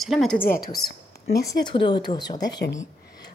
Shalom à toutes et à tous. Merci d'être de retour sur DAF Yomi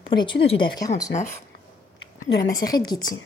pour l'étude du DAF 49 de la Maseret Gittin.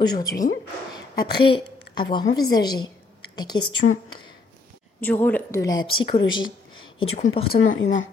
Aujourd'hui, après avoir envisagé la question du rôle de la psychologie et du comportement humain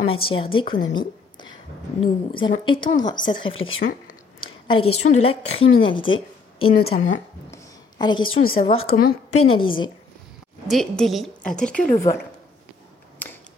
en matière d'économie, nous allons étendre cette réflexion à la question de la criminalité et notamment à la question de savoir comment pénaliser des délits tels que le vol.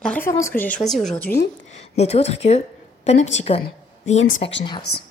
La référence que j'ai choisie aujourd'hui n'est autre que Panopticon, The Inspection House.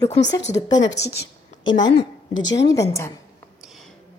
Le concept de panoptique émane de Jeremy Bentham.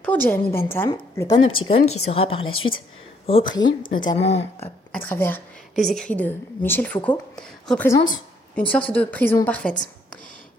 Pour Jeremy Bentham, le panopticon, qui sera par la suite repris, notamment euh, à travers les écrits de Michel Foucault, représente une sorte de prison parfaite,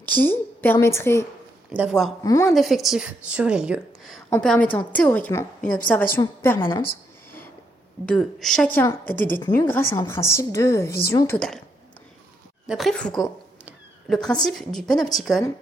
qui permettrait d'avoir moins d'effectifs sur les lieux, en permettant théoriquement une observation permanente de chacun des détenus grâce à un principe de vision totale. D'après Foucault, le principe du panopticon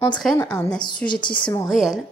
entraîne un assujettissement réel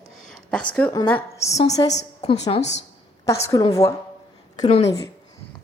parce qu'on a sans cesse conscience, parce que l'on voit, que l'on est vu.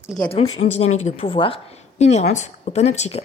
Il y a donc une dynamique de pouvoir inhérente au panopticon.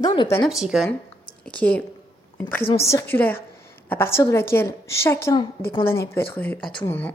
Dans le panopticon, qui est une prison circulaire à partir de laquelle chacun des condamnés peut être vu à tout moment,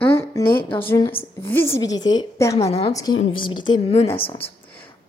on est dans une visibilité permanente, qui est une visibilité menaçante.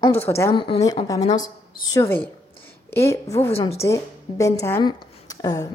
En d'autres termes, on est en permanence surveillé. Et vous vous en doutez, Bentham euh,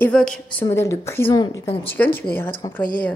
évoque ce modèle de prison du panopticon, qui peut d'ailleurs être employé euh,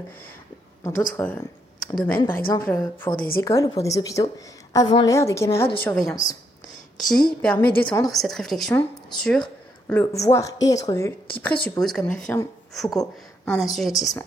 dans d'autres euh, domaines, par exemple pour des écoles ou pour des hôpitaux, avant l'ère des caméras de surveillance, qui permet d'étendre cette réflexion sur le voir et être vu, qui présuppose, comme l'affirme Foucault, un assujettissement.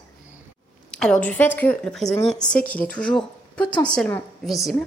Alors du fait que le prisonnier sait qu'il est toujours potentiellement visible,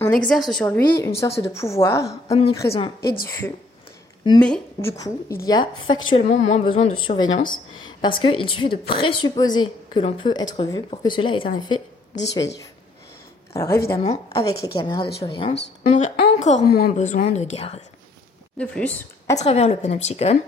on exerce sur lui une sorte de pouvoir omniprésent et diffus, mais du coup, il y a factuellement moins besoin de surveillance, parce qu'il suffit de présupposer que l'on peut être vu pour que cela ait un effet dissuasif. Alors évidemment, avec les caméras de surveillance, on aurait encore moins besoin de garde. De plus, à travers le panopticon,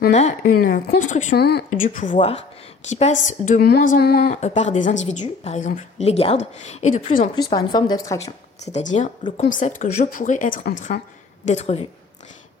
on a une construction du pouvoir qui passe de moins en moins par des individus, par exemple les gardes, et de plus en plus par une forme d'abstraction, c'est-à-dire le concept que je pourrais être en train d'être vu.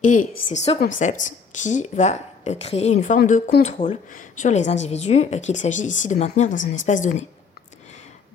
Et c'est ce concept qui va euh, créer une forme de contrôle sur les individus euh, qu'il s'agit ici de maintenir dans un espace donné.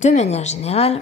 De manière générale,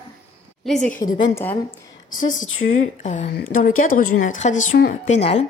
les écrits de Bentham se situent euh, dans le cadre d'une tradition pénale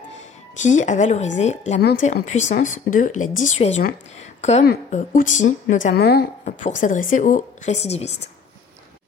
qui a valorisé la montée en puissance de la dissuasion comme euh, outil, notamment pour s'adresser aux récidivistes.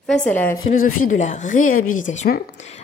Face à la philosophie de la réhabilitation,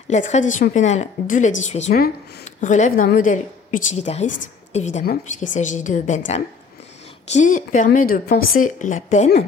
la tradition pénale de la dissuasion relève d'un modèle utilitariste, évidemment, puisqu'il s'agit de Bentham, qui permet de penser la peine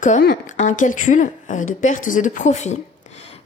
comme un calcul euh, de pertes et de profits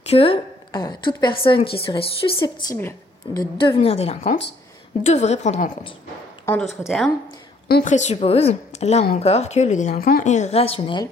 que euh, toute personne qui serait susceptible de devenir délinquante devrait prendre en compte. En d'autres termes, on présuppose, là encore, que le délinquant est rationnel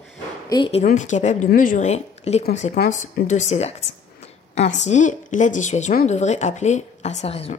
et est donc capable de mesurer les conséquences de ses actes. Ainsi, la dissuasion devrait appeler à sa raison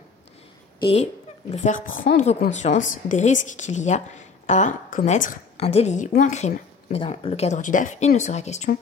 et le faire prendre conscience des risques qu'il y a à commettre un délit ou un crime. Mais dans le cadre du DAF, il ne sera question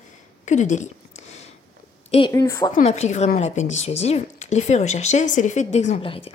que de délit. Et une fois qu'on applique vraiment la peine dissuasive, l'effet recherché, c'est l'effet d'exemplarité.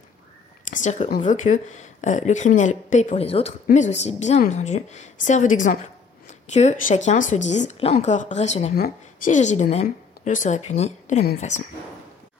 C'est-à-dire qu'on veut que euh, le criminel paye pour les autres, mais aussi, bien entendu, serve d'exemple. Que chacun se dise, là encore rationnellement, si j'agis de même, je serai puni de la même façon.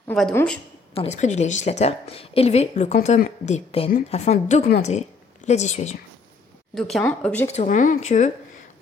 On va donc, dans l'esprit du législateur, élever le quantum des peines afin d'augmenter la dissuasion. D'aucuns objecteront que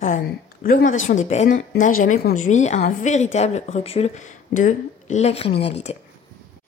euh, l'augmentation des peines n'a jamais conduit à un véritable recul de la criminalité.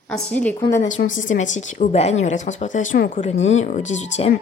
Ainsi, les condamnations systématiques au bagne, à la transportation aux colonies au XVIIIe,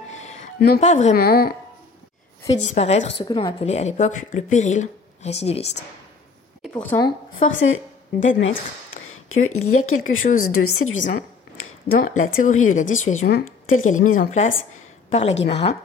n'ont pas vraiment fait disparaître ce que l'on appelait à l'époque le péril récidiviste. Et pourtant, force est d'admettre qu'il y a quelque chose de séduisant dans la théorie de la dissuasion telle qu'elle est mise en place par la Guémara,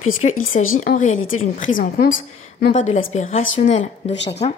puisqu'il s'agit en réalité d'une prise en compte non pas de l'aspect rationnel de chacun,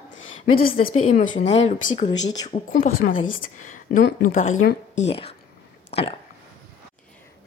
mais de cet aspect émotionnel ou psychologique ou comportementaliste dont nous parlions hier. Alors,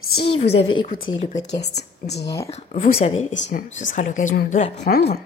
si vous avez écouté le podcast d'hier, vous savez, et sinon ce sera l'occasion de l'apprendre,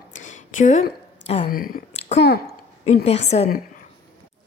que euh, quand une personne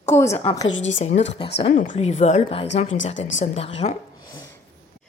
cause un préjudice à une autre personne, donc lui vole par exemple une certaine somme d'argent,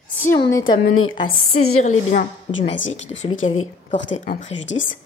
si on est amené à saisir les biens du mazik, de celui qui avait porté un préjudice,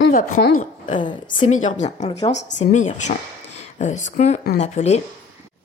on va prendre euh, ses meilleurs biens, en l'occurrence ses meilleurs champs, euh, ce qu'on appelait,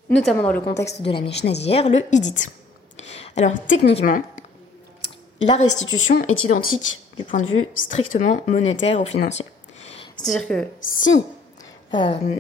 notamment dans le contexte de la Mishnah d'hier, le idit. Alors techniquement, la restitution est identique du point de vue strictement monétaire ou financier. C'est-à-dire que si euh,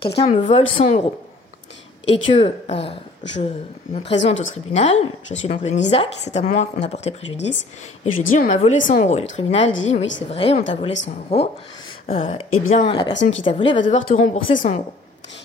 quelqu'un me vole 100 euros et que euh, je me présente au tribunal, je suis donc le NISAC, c'est à moi qu'on a porté préjudice, et je dis on m'a volé 100 euros. Le tribunal dit oui c'est vrai, on t'a volé 100 euros, euh, eh bien la personne qui t'a volé va devoir te rembourser 100 euros.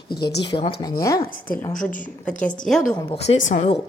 Il y a différentes manières, c'était l'enjeu du podcast d'hier, de rembourser 100 euros.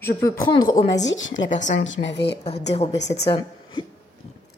Je peux prendre au Mazik, la personne qui m'avait euh, dérobé cette somme,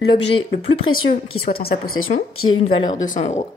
l'objet le plus précieux qui soit en sa possession, qui ait une valeur de 100 euros.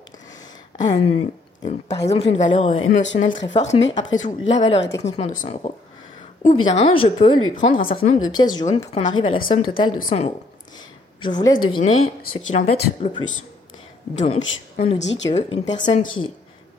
Par exemple, une valeur euh, émotionnelle très forte, mais après tout, la valeur est techniquement de 100 euros. Ou bien, je peux lui prendre un certain nombre de pièces jaunes pour qu'on arrive à la somme totale de 100 euros. Je vous laisse deviner ce qui l'embête le plus. Donc, on nous dit qu'une personne qui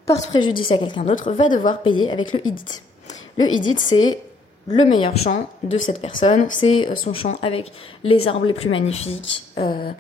porte préjudice à quelqu'un d'autre va devoir payer avec le IDIT. Le IDIT, c'est le meilleur champ de cette personne, c'est euh, son champ avec les arbres les plus magnifiques, euh,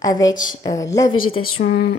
avec la végétation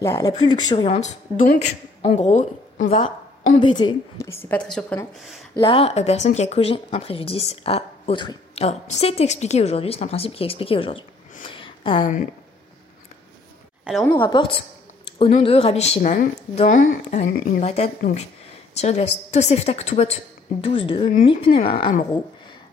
la, plus luxuriante. Donc, en gros, on va embêter, et c'est pas très surprenant, la personne qui a causé un préjudice à autrui. Alors, c'est expliqué aujourd'hui, c'est un principe qui est expliqué aujourd'hui. alors, on nous rapporte au nom de Rabbi Shimon dans une, une donc tirée de la Tosefta Ktubot 12.2 Mipnema Amru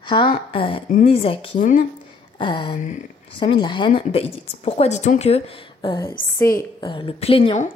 Ha euh, Nizakin euh, Samin Lahen Beidit. Pourquoi dit-on que euh, c'est le plaignant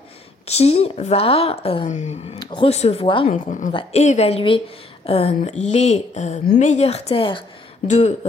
qui va recevoir, donc on, va évaluer les meilleures terres de,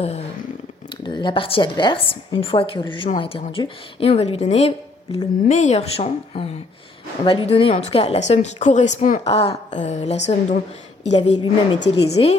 de, la partie adverse, une fois que le jugement a été rendu, et on va lui donner le meilleur champ. on va lui donner en tout cas la somme qui correspond à la somme dont il avait lui-même été lésé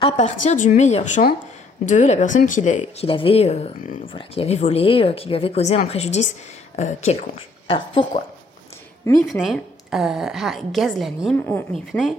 à partir du meilleur champ de la personne qu'il avait, euh, voilà, avait volé, euh, qui lui avait causé un préjudice euh, quelconque. Alors pourquoi? Mipne ha gazlanim ou mipne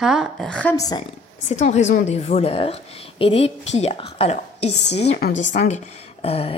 ha khamsanim. C'est en raison des voleurs et des pillards. Alors ici, on distingue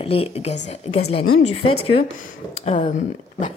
les gazlanim du fait que bah,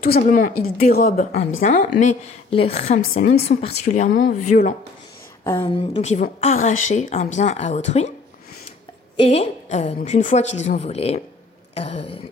tout simplement, ils dérobent un bien, mais les khamsanin sont particulièrement violents. Euh, donc ils vont arracher un bien à autrui. Et euh, donc une fois qu'ils ont volé, euh,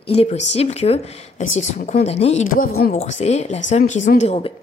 il est possible que s'ils sont condamnés, ils doivent rembourser la somme qu'ils ont dérobée.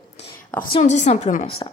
Alors si on dit simplement ça,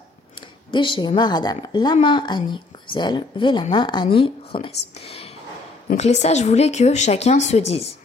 Maradam, Lama Ani Gozel, Velama Ani Chomes. Donc les sages voulaient que chacun se dise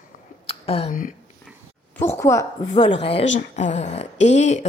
pourquoi volerais-je et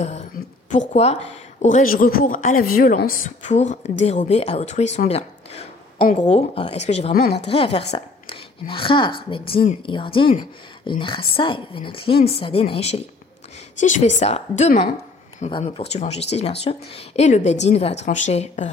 pourquoi aurais-je recours à la violence pour dérober à autrui son bien? En gros, euh, est-ce que j'ai vraiment un intérêt à faire ça si je fais ça, demain, on va me poursuivre en justice, bien sûr, et le Bedin va trancher euh,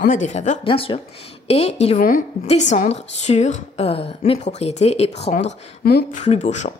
en ma défaveur, bien sûr, et ils vont descendre sur euh, mes propriétés et prendre mon plus beau champ.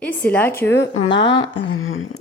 Et c'est là que on a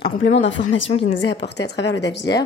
un, complément d'information qui nous est apporté à travers le DAVIER,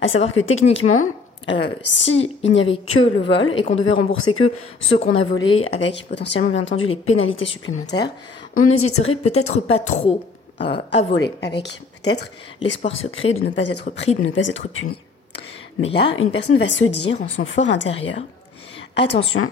à savoir que techniquement, euh, si il n'y avait que le vol et qu'on devait rembourser que ce qu'on a volé avec potentiellement bien entendu les pénalités supplémentaires, on n'hésiterait peut-être pas trop euh, à voler avec peut-être l'espoir secret de ne pas être pris, de ne pas être puni. Mais là, une personne va se dire en son fort intérieur, attention,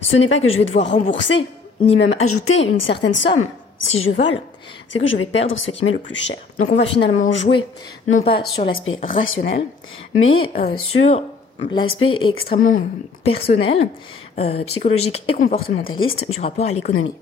ce n'est pas que je vais devoir rembourser, ni même ajouter une certaine somme si je vole, c'est que je vais perdre ce qui m'est le plus cher. Donc on va finalement jouer non pas sur l'aspect rationnel, mais euh, sur l'aspect extrêmement personnel, euh, psychologique et comportementaliste du rapport à l'économie.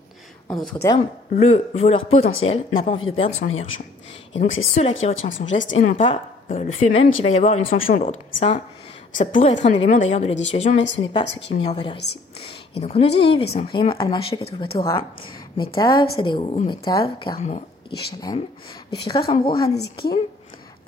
En d'autres termes, le voleur potentiel n'a pas envie de perdre son meilleur champ. Et donc c'est cela qui retient son geste et non pas euh, le fait même qu'il va y avoir une sanction lourde. Ça, ça pourrait être un élément d'ailleurs de la dissuasion, mais ce n'est pas ce qui est mis en valeur ici. Et donc on nous dit,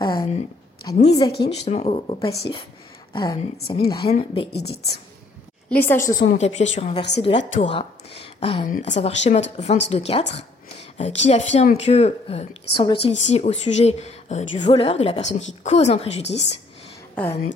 euh, justement au, passif, euh. Les sages se sont donc appuyés sur un verset de la Torah, euh, à savoir Shemot 22.4, qui affirme que, semble-t-il ici au sujet du voleur, de la personne qui cause un préjudice,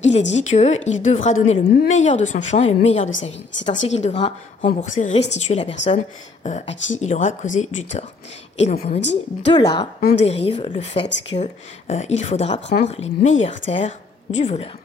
il est dit qu'il devra donner le meilleur de son champ et le meilleur de sa vie. C'est ainsi qu'il devra rembourser, restituer la personne à qui il aura causé du tort. Et donc on nous dit, de là, on dérive le fait qu'il faudra prendre les meilleures terres du voleur.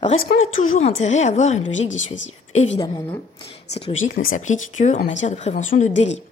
Alors est-ce qu'on a toujours intérêt à avoir une logique dissuasive? Évidemment non. Cette logique ne s'applique que en matière de prévention de délits.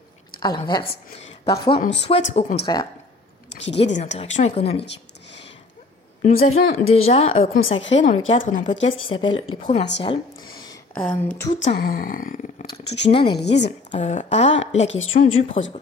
À l'inverse, parfois on souhaite au contraire qu'il y ait des interactions économiques. Nous avions déjà euh, consacré dans le cadre d'un podcast qui s'appelle Les Provinciales euh, toute une analyse euh, à la question du Prose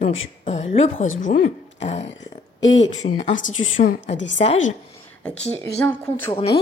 Donc le Prose est une institution des sages qui vient contourner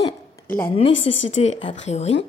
la nécessité a priori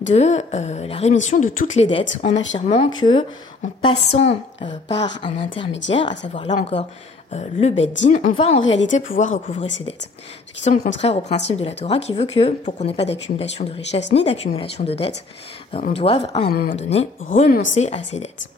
de la rémission de toutes les dettes en affirmant que en passant par un intermédiaire, à savoir là encore le Beddin, on va en réalité pouvoir recouvrer ses dettes. Ce qui semble contraire au principe de la Torah qui veut que pour qu'on n'ait pas d'accumulation de richesses ni d'accumulation de dettes, on doive à un moment donné renoncer à ses dettes.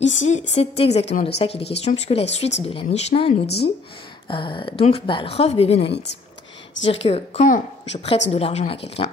Ici, c'est exactement de ça qu'il est question puisque la suite de la Mishnah nous dit donc Baal Chov Bebenonit. C'est-à-dire que quand je prête de l'argent à quelqu'un,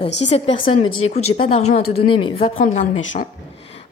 euh, si cette personne me dit écoute, j'ai pas d'argent à te donner, mais va prendre l'un de mes champs,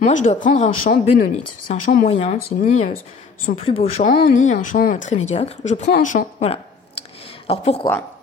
moi je dois prendre un champ bénonite. C'est un champ moyen, c'est ni euh, son plus beau champ, ni un champ très médiocre. Je prends un champ, voilà. Alors pourquoi?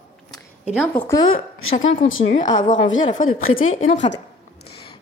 Eh bien pour que chacun continue à avoir envie à la fois de prêter et d'emprunter.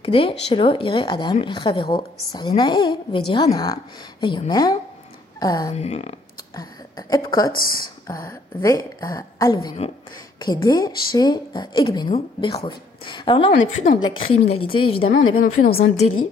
Kde shelo ire adam lechavero sadenae vedirana veyomer euh, epkot alvenu chez egbenu Alors là, on n'est plus dans de la criminalité, évidemment, on n'est pas non plus dans un délit,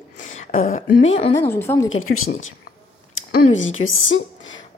euh, mais on est dans une forme de calcul cynique. On nous dit que si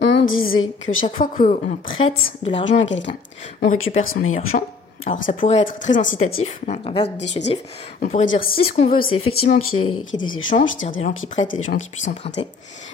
on disait que chaque fois qu'on prête de l'argent à quelqu'un, on récupère son meilleur champ, alors ça pourrait être très incitatif, inverse dissuasif. On pourrait dire si ce qu'on veut c'est effectivement qu'il y, ait des échanges, c'est-à-dire des gens qui prêtent et des gens qui puissent emprunter,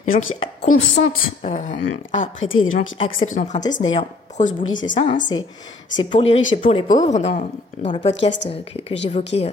des gens qui consentent euh, à prêter et des gens qui acceptent d'emprunter. C'est d'ailleurs Prose Bouli, c'est ça, hein, c'est pour les riches et pour les pauvres. Dans, le podcast que, j'évoquais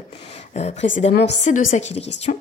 euh, précédemment, c'est de ça qu'il est question.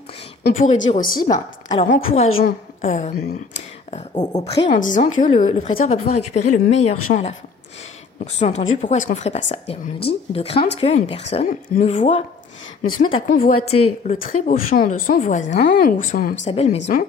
On pourrait dire aussi, ben, alors encourageons euh, au, au, prêt en disant que le, prêteur va pouvoir récupérer le meilleur champ à la fin. Donc sous-entendu, pourquoi est-ce qu'on ferait pas ça? Et on nous dit de crainte qu'une personne ne voit, ne se mette à convoiter le très beau champ de son voisin ou son, sa belle maison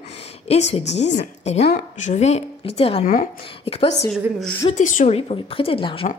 et se dise, eh bien, je vais littéralement, et que poste, je vais me jeter sur lui pour lui prêter de l'argent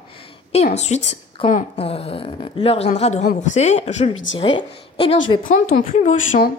et ensuite, quand euh, l'heure viendra de rembourser, je lui dirai, eh bien, je vais prendre ton plus beau champ.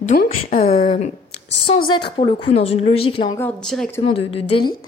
Donc, euh, sans être pour le coup dans une logique là encore directement de, délit,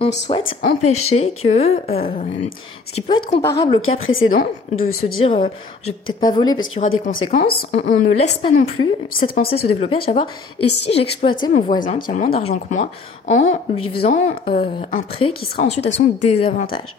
on souhaite empêcher que, euh, ce qui peut être comparable au cas précédent, de se dire euh, je vais peut-être pas voler parce qu'il y aura des conséquences, on, ne laisse pas non plus cette pensée se développer à savoir et si j'exploitais mon voisin qui a moins d'argent que moi en lui faisant euh, un prêt qui sera ensuite à son désavantage.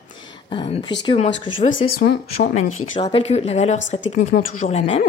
puisque moi ce que je veux c'est son champ magnifique. Je rappelle que la valeur serait techniquement toujours la même,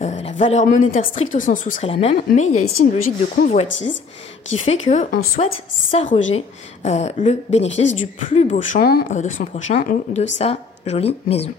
euh, la valeur monétaire stricte au sens où serait la même, mais il y a ici une logique de convoitise qui fait qu'on souhaite s'arroger euh, le bénéfice du plus beau champ euh, de son prochain ou de sa jolie maison.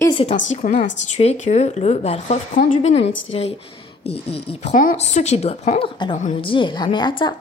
Et c'est ainsi qu'on a institué que le Balrof prend du bénonite, c'est-à-dire il, prend ce qu'il doit prendre. Alors on nous dit la meata.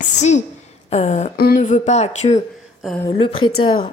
Si on ne veut pas que le prêteur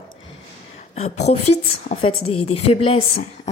euh, profite en fait des, faiblesses euh,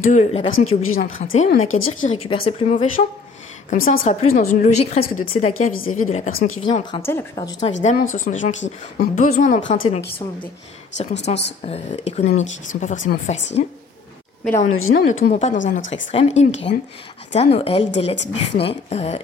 de la personne qui est obligée d'emprunter, on n'a qu'à dire qu'il récupère ses plus mauvais champs. Comme ça, on sera plus dans une logique presque de tzedaka vis-à-vis de la personne qui vient emprunter. La plupart du temps, évidemment, ce sont des gens qui ont besoin d'emprunter, donc qui sont dans des circonstances euh, économiques qui sont pas forcément faciles. Mais là, on nous dit non, ne tombons pas dans un autre extrême. Imken, ata Noël, delet bufne,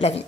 la vie.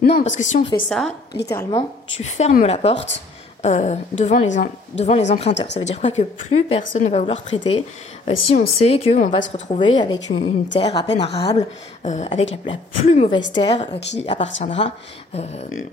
Non, parce que si on fait ça, littéralement, tu fermes la porte euh, devant, les, devant les emprunteurs. Ça veut dire quoi Que plus personne ne va vouloir prêter euh, si on sait qu'on va se retrouver avec une, terre à peine arable, euh, avec la, plus mauvaise terre qui appartiendra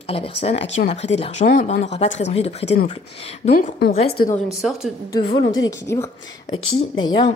à la personne à qui on a prêté de l'argent, ben on n'aura pas très envie de prêter non plus. Donc on reste dans une sorte de volonté d'équilibre qui d'ailleurs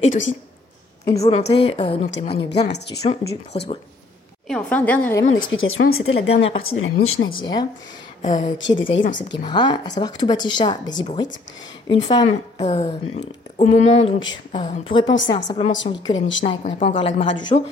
est aussi une volonté dont témoigne bien l'institution du Prosbol. Et enfin, dernier élément d'explication, c'était la dernière partie de la Mishnah d'hier, euh, qui est détaillée dans cette Gemara, à savoir que Tubatisha Beziburit, une femme, euh, au moment, donc, euh, on pourrait penser, hein, simplement si on lit que la Mishnah et qu'on n'a pas encore la Gemara du jour,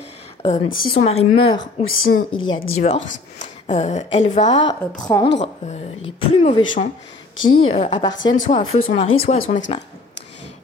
si son mari meurt ou si y a divorce, elle va prendre les plus mauvais champs qui appartiennent soit à feu son mari, soit à son ex-mari.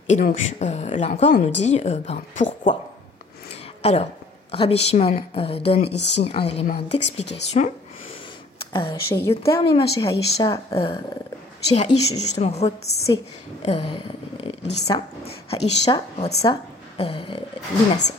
Et donc, là encore, on nous dit ben, pourquoi? Alors, Rabbi Shimon donne ici un élément d'explication. Chez Yoter Mima Haisha שהאיש justement רוצה lisa, האישה רוצה l'inase.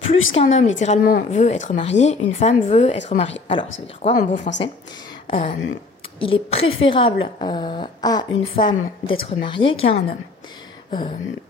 plus qu'un homme littéralement veut être marié, une femme veut être mariée. Alors, ça veut dire quoi en bon français euh, Il est préférable euh, à une femme d'être mariée qu'à un homme. Euh,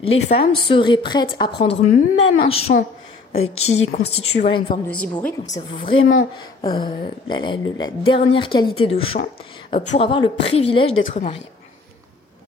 les femmes seraient prêtes à prendre même un champ euh, qui constitue voilà une forme de zibourit. Donc c'est vraiment euh, la, dernière qualité de chant euh, pour avoir le privilège d'être marié.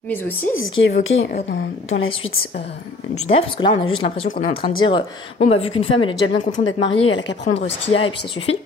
Mais aussi, ce qui est évoqué dans, la suite du DAF, parce que là on a juste l'impression qu'on est en train de dire bon bah vu qu'une femme elle est déjà bien contente d'être mariée, elle a qu'à prendre ce qu'il y a et puis ça suffit.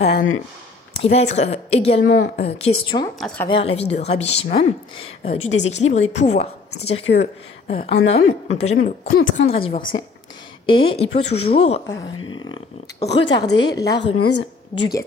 il va être également question, à travers la vie de Rabbi Shimon, du déséquilibre des pouvoirs. C'est-à-dire que un homme, on ne peut jamais le contraindre à divorcer, et il peut toujours euh, retarder la remise du guet,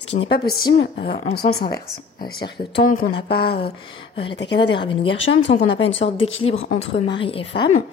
ce qui n'est pas possible euh, en sens inverse. Euh, c'est-à-dire que tant qu'on n'a pas la takana des Rabbeinu Gershom, tant qu'on n'a pas une sorte d'équilibre entre mari et femme,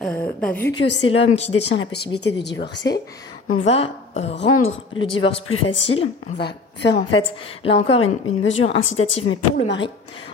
bah, vu que c'est l'homme qui détient la possibilité de divorcer, on va rendre le divorce plus facile. On va faire en fait, là encore, une, mesure incitative, mais pour le mari.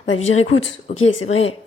On va lui dire, écoute, ok, c'est vrai,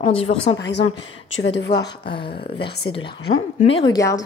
en divorçant par exemple, tu vas devoir verser de l'argent, mais regarde,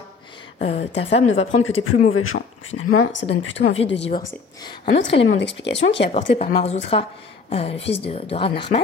euh, ta femme ne va prendre que tes plus mauvais champs. Finalement, ça donne plutôt envie de divorcer. Un autre élément d'explication qui est apporté par Marzoutra, euh, le fils de, Rav Nachman,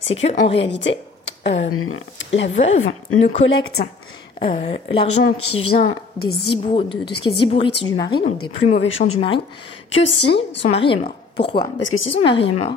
c'est que en réalité, euh, la veuve ne collecte l'argent qui vient des de, de, ce qui est zibourite du mari, donc des plus mauvais champs du mari, que si son mari est mort. Pourquoi? Parce que si son mari est mort,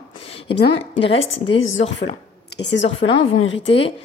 eh bien, il reste des orphelins. Et ces orphelins vont hériter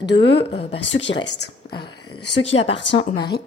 de bah, ceux qui restent. Euh, ce qui appartient au mari,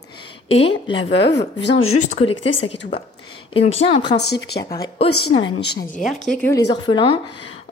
et la veuve vient juste collecter sa ketouba. Et donc il y a un principe qui apparaît aussi dans la Mishnah d'hier, qui est que les orphelins,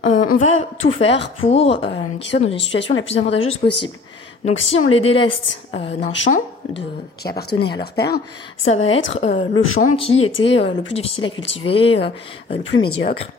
euh, on va tout faire pour euh, qu'ils soient dans une situation la plus avantageuse possible. Donc si on les déleste d'un champ de, qui appartenait à leur père, ça va être le champ qui était le plus difficile à cultiver, le plus médiocre.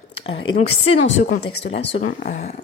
et donc c'est dans ce contexte-là, selon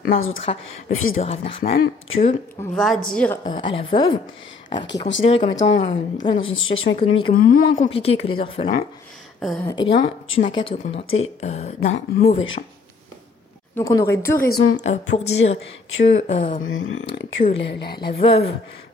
Marzoutra, le fils de Rav Nachman, que on va dire à la veuve euh, qui est considéré comme étant euh, dans une situation économique moins compliquée que les orphelins, euh, eh bien, tu n'as qu'à te contenter d'un mauvais champ. Donc on aurait deux raisons pour dire que, que la, veuve,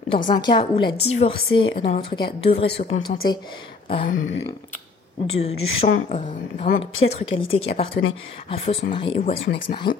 dans un cas où la divorcée, dans l'autre cas, devrait se contenter du champ vraiment de piètre qualité qui appartenait à feu son mari ou à son ex-mari.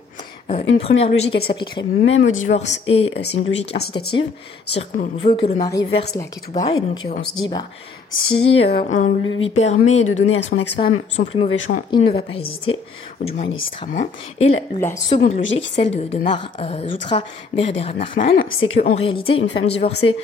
Euh, une première logique, elle s'appliquerait même au divorce et euh, c'est une logique incitative, c'est-à-dire qu'on veut que le mari verse la ketouba et donc euh, on se dit bah si on lui permet de donner à son ex-femme son plus mauvais champ, il ne va pas hésiter, ou du moins il hésitera moins. Et la, seconde logique, celle de, de Mar Zoutra Berederav Nachman, c'est qu'en réalité, une femme divorcée,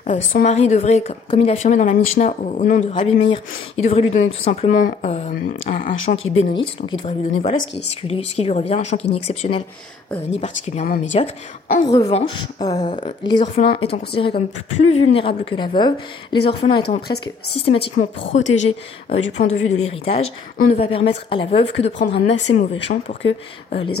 son mari devrait, comme, il a affirmé dans la Mishnah au, nom de Rabbi Meir, il devrait lui donner tout simplement un, un, champ qui est bénonite, donc il devrait lui donner voilà ce qui, ce qui, lui, ce qui lui revient, un champ qui est ni exceptionnel euh, ni particulièrement médiocre. En revanche, euh, les orphelins étant considérés comme plus vulnérables que la veuve, les orphelins étant presque systématiquement protégés euh, du point de vue de l'héritage, on ne va permettre à la veuve que de prendre un assez mauvais champ pour que les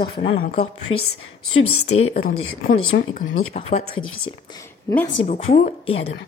orphelins, là encore, puissent subsister dans des conditions économiques parfois très difficiles. Merci beaucoup et à demain.